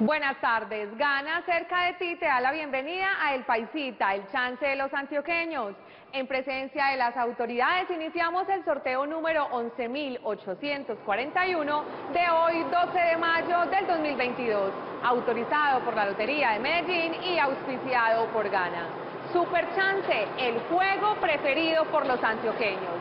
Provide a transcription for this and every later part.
Buenas tardes. Gana cerca de ti te da la bienvenida a El Paisita, el chance de los antioqueños. En presencia de las autoridades iniciamos el sorteo número 11.841 de hoy 12 de mayo del 2022, autorizado por la Lotería de Medellín y auspiciado por Gana. Super Chance, el juego preferido por los antioqueños.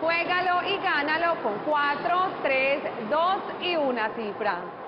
Juégalo y gánalo con 4, 3, 2 y una cifra.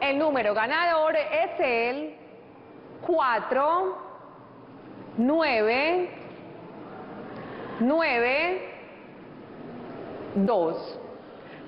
El número ganador es el 4, 9, 9, 2.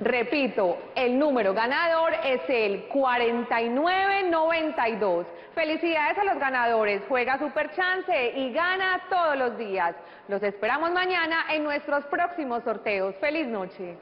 Repito, el número ganador es el 4992. Felicidades a los ganadores. Juega Super Chance y gana todos los días. Los esperamos mañana en nuestros próximos sorteos. Feliz noche.